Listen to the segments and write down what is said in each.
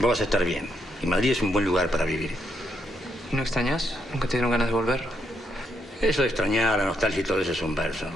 Vos vas a estar bien. Y Madrid es un buen lugar para vivir. ¿No extrañas? ¿Nunca te dieron ganas de volver? Eso de extrañar, la nostalgia y todo eso es un verso.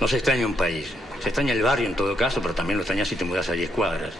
No se extraña un país. Se extraña el barrio en todo caso, pero también lo extrañas si te mudas a 10 cuadras.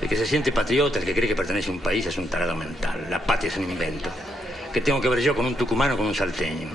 El que se siente patriota, el que cree que pertenece a un país, es un tarado mental. La patria es un invento. ¿Qué tengo que ver yo con un tucumano o con un salteño?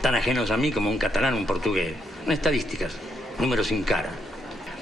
Tan ajenos a mí como un catalán o un portugués. No estadísticas, números sin cara.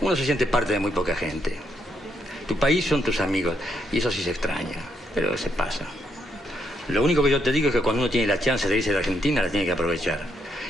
Uno se siente parte de muy poca gente. Tu país son tus amigos, y eso sí se extraña, pero se pasa. Lo único que yo te digo es que cuando uno tiene la chance de irse de Argentina, la tiene que aprovechar.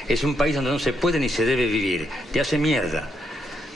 Es un país donde no se puede ni se debe vivir. Te hace mierda.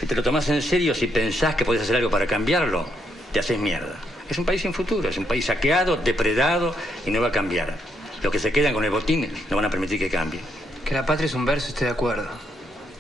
Si te lo tomas en serio, si pensás que puedes hacer algo para cambiarlo, te haces mierda. Es un país sin futuro, es un país saqueado, depredado y no va a cambiar. Los que se quedan con el botín no van a permitir que cambie. Que la patria es un verso, estoy de acuerdo.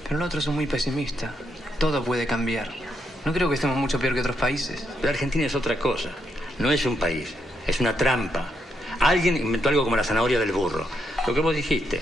Pero el otro es muy pesimista. Todo puede cambiar. No creo que estemos mucho peor que otros países. Pero Argentina es otra cosa. No es un país, es una trampa. Alguien inventó algo como la zanahoria del burro. Lo que vos dijiste,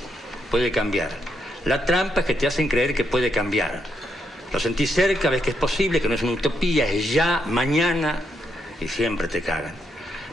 puede cambiar. La trampa es que te hacen creer que puede cambiar. Lo sentís cerca, ves que es posible, que no es una utopía, es ya, mañana, y siempre te cagan.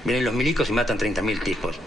Vienen los milicos y matan 30.000 tipos.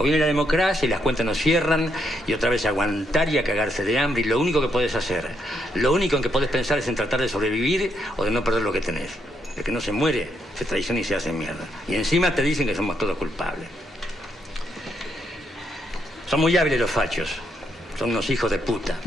O viene la democracia y las cuentas nos cierran y otra vez aguantar y a cagarse de hambre y lo único que puedes hacer, lo único en que puedes pensar es en tratar de sobrevivir o de no perder lo que tenés. El que no se muere, se traiciona y se hace mierda. Y encima te dicen que somos todos culpables. Son muy hábiles los fachos. Son unos hijos de puta.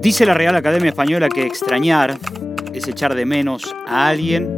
Dice la Real Academia Española que extrañar es echar de menos a alguien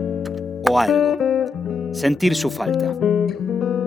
o algo, sentir su falta.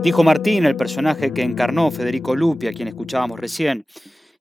Dijo Martín, el personaje que encarnó Federico Lupi, a quien escuchábamos recién,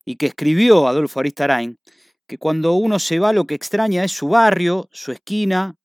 y que escribió Adolfo Aristarain, que cuando uno se va lo que extraña es su barrio, su esquina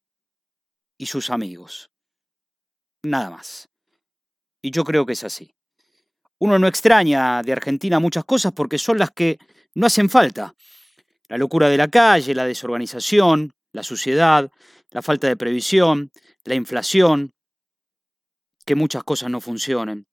y sus amigos. Nada más. Y yo creo que es así. Uno no extraña de Argentina muchas cosas porque son las que no hacen falta. La locura de la calle, la desorganización, la suciedad, la falta de previsión, la inflación, que muchas cosas no funcionen.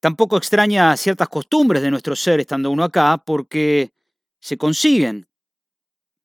Tampoco extraña ciertas costumbres de nuestro ser estando uno acá porque se consiguen.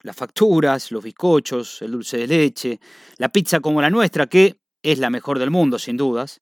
Las facturas, los bizcochos, el dulce de leche, la pizza como la nuestra, que es la mejor del mundo, sin dudas,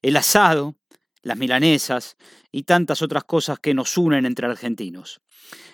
el asado, las milanesas y tantas otras cosas que nos unen entre argentinos.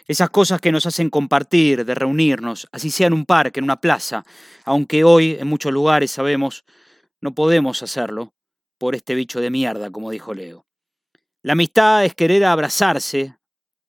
Esas cosas que nos hacen compartir, de reunirnos, así sea en un parque, en una plaza, aunque hoy en muchos lugares sabemos no podemos hacerlo por este bicho de mierda, como dijo Leo. La amistad es querer abrazarse,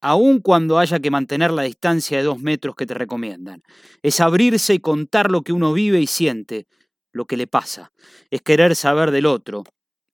aun cuando haya que mantener la distancia de dos metros que te recomiendan. Es abrirse y contar lo que uno vive y siente, lo que le pasa. Es querer saber del otro,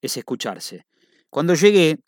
es escucharse. Cuando llegué,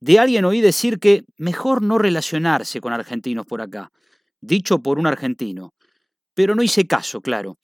de alguien oí decir que mejor no relacionarse con argentinos por acá, dicho por un argentino. Pero no hice caso, claro,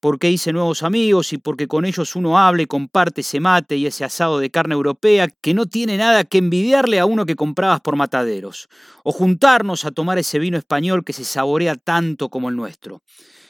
porque hice nuevos amigos y porque con ellos uno hable, comparte ese mate y ese asado de carne europea que no tiene nada que envidiarle a uno que comprabas por mataderos, o juntarnos a tomar ese vino español que se saborea tanto como el nuestro.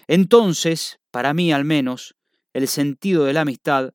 Entonces, para mí al menos, el sentido de la amistad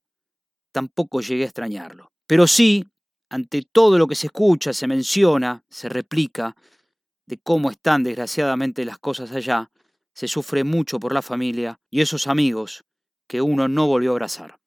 tampoco llegué a extrañarlo. Pero sí ante todo lo que se escucha, se menciona, se replica, de cómo están desgraciadamente las cosas allá, se sufre mucho por la familia y esos amigos que uno no volvió a abrazar.